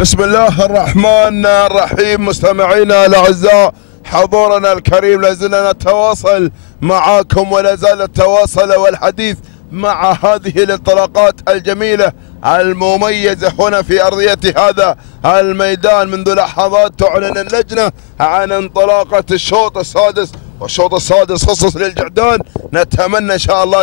بسم الله الرحمن الرحيم. مستمعينا الأعزاء حضورنا الكريم لازلنا نتواصل معاكم ولا زال التواصل والحديث مع هذه الانطلاقات الجميلة المميزة هنا في أرضية هذا الميدان. منذ لحظات تعلن اللجنة عن انطلاقة الشوط السادس والشوط السادس خصص للجعدان نتمنى إن شاء الله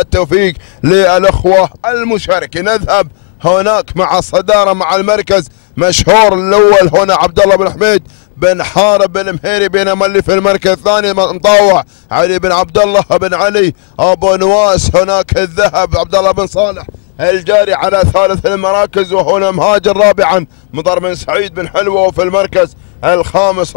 التوفيق للأخوة المشاركين نذهب هناك مع الصداره مع المركز مشهور الأول هنا عبد الله بن حميد بن حارب المهيري بينما اللي في المركز الثاني مطاوع علي بن عبد الله بن علي. أبو نواس هناك الذهب عبد الله بن صالح الجاري على ثالث المراكز وهنا مهاجر رابعا مضر بن سعيد بن حلوة وفي المركز الخامس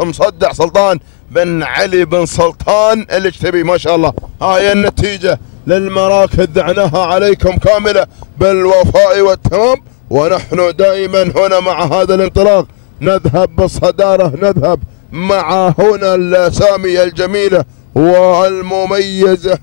مصدع سلطان بن علي بن سلطان الاجتبي. ما شاء الله هاي النتيجة. للمراكز دعناها عليكم كاملة بالوفاء والتمام ونحن دائما هنا مع هذا الانطلاق. نذهب بالصدارة نذهب مع هنا الأسامي الجميلة والمميزة.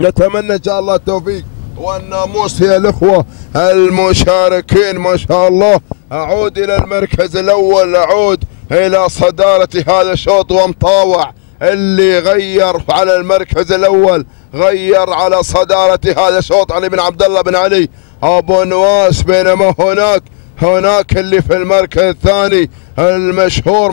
نتمنى إن شاء الله التوفيق والناموس يا الأخوة المشاركين ما شاء الله أعود إلى المركز الأول أعود إلى صدارة هذا الشوط ومطاوع اللي غير على المركز الأول غير على صدارة هذا الشوط علي بن عبد الله بن علي. أبو نواس بينما هناك هناك اللي في المركز الثاني المشهور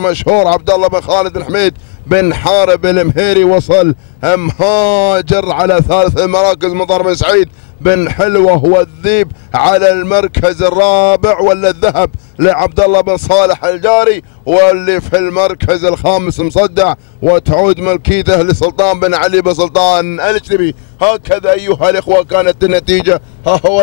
مشهور عبد الله بن خالد بن حميد بن حارب المهيري وصل مهاجر على ثالث المراكز مضر بن سعيد بن حلوة والذيب على المركز الرابع ولا الذهب لعبد الله بن صالح الجاري. واللي في المركز الخامس مصدع وتعود ملكيته لسلطان بن علي بن سلطان الاجنبي هكذا أيها الإخوة كانت النتيجة. ها هو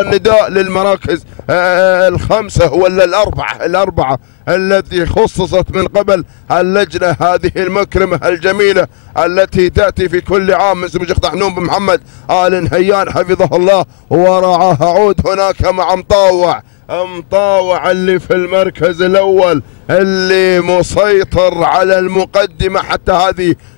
النداء للمراكز. الخمسة ولا الأربعة؟ الأربعة التي خصصت من قبل اللجنة هذه المكرمة الجميلة التي تأتي في كل عام من سمو طحنون بن محمد. آل نهيان حفظه الله ورعاه عود هناك مع مطاوع مطاوع اللي في المركز الأول اللي مسيطر على المقدمة حتى هذه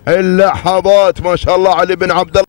اللحظات. ما شاء الله علي بن عبد الله.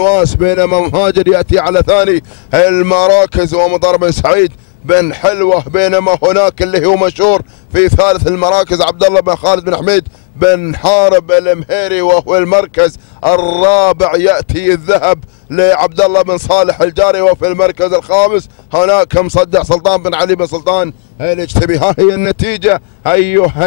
واس بينما مهاجر يأتي على ثاني المراكز ومضر بن سعيد بن حلوة بينما هناك اللي هو مشهور في ثالث المراكز عبد الله بن خالد بن حميد بن حارب المهيري وهو المركز الرابع. يأتي الذهب لعبد الله بن صالح الجاري وفي المركز الخامس. هناك مصدع سلطان بن علي بن سلطان. الاجتبي ها هي النتيجة. أيها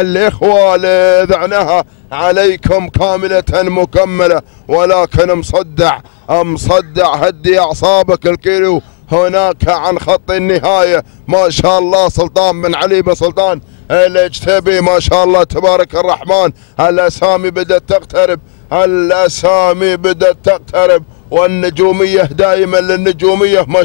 الإخوة لذعناها عليكم كاملة مكملة. ولكن مصدع مصدع هدي أعصابك الكيلو هناك عن خط النهاية. ما شاء الله سلطان بن علي بن سلطان. الاجتبي ما شاء الله تبارك الرحمن؟ الاسامي بدأت تقترب؟ الاسامي بدأت تقترب؟ والنجومية دائما للنجومية ما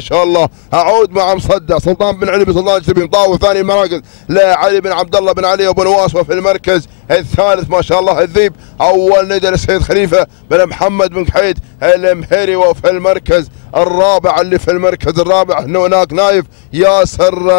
شاء الله. أعود مع مصدع سلطان بن علي بن سلطان الاجتبي مطاوع ثاني المراكز لعلي بن عبد الله بن علي وبن واس وفي المركز الثالث ما شاء الله الذيب. أول ندى للسيد خليفة بن محمد بن كحيد المهيري وفي المركز الرابع اللي في المركز الرابع هناك نايف ياسر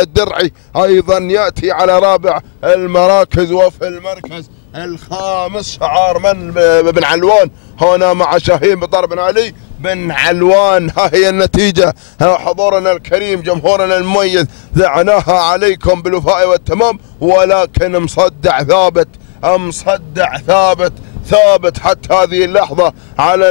الدرعي أيضا يأتي على رابع المراكز وفي المركز الخامس شعار من بن علوان هنا مع شاهين بطار بن علي بن علوان ها هي النتيجة. حضورنا الكريم جمهورنا المميز ذعناها عليكم بالوفاء والتمام ولكن مصدع ثابت مصدع ثابت ثابت حتى هذه اللحظة على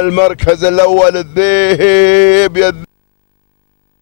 المركز الأول الذيب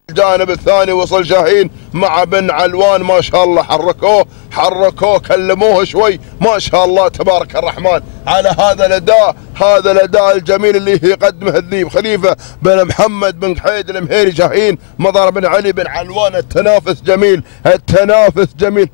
الجانب الثاني وصل شاهين مع بن علوان ما شاء الله حركوه حركوه كلموه شوي ما شاء الله تبارك الرحمن. على هذا الأداء هذا الأداء الجميل اللي يقدمه الذيب خليفة بن محمد بن حيد المهيري شاهين مضر بن علي بن علوان التنافس جميل التنافس جميل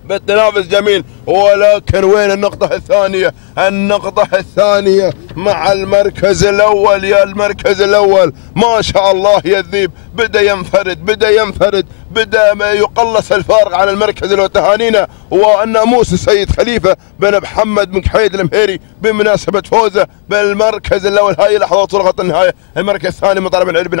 بالتنافس جميل. ولكن وين النقطة الثانية؟ النقطة الثانية مع المركز الأول يا المركز الأول. ما شاء الله يا الذيب. بدأ ينفرد بدأ ينفرد بدأ ما يقلص الفارق على المركز اللي تهانينا. والناموس السيد خليفة بن محمد بن كحيد المهيري بمناسبة فوزه بالمركز الأول. هاي لحظة خط النهاية. المركز الثاني بن علي بن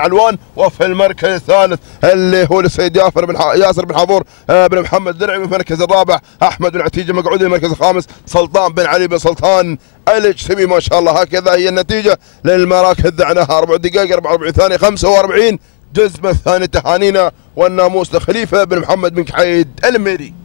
علوان وفي المركز الثالث اللي هو للسيد ياسر بن ياسر بن حضور بن محمد درعي المركز الرابع أحمد بن عتيجة مقعود المركز الخامس سلطان بن علي بن سلطان الاجتمي ما شاء الله. هكذا هي النتيجة للمراكز. دعناها 4 دقائق 44 ثانية 45 جزمة الثاني تهانينا والناموس لخليفة بن محمد بن كحيد الميري.